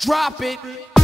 Drop it.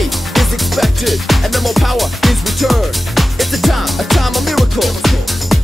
Faith is expected, and then more power is returned. It's a time, a time of miracles,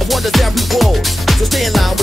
of wonders and rewards. So stay in line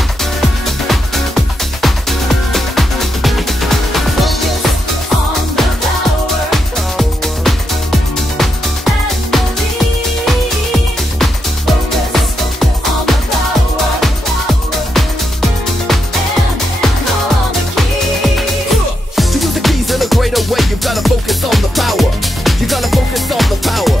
the power.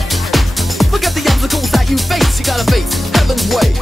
Forget the obstacles that you face, you gotta face heaven's way.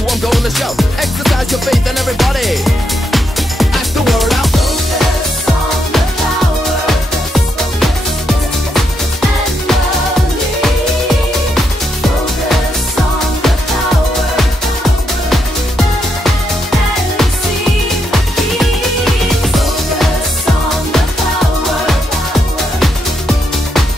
So I'm going to. Exercise your faith and everybody.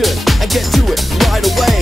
should and get to it right away.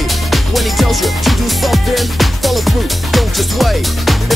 When he tells you to do something, follow through, don't just wait.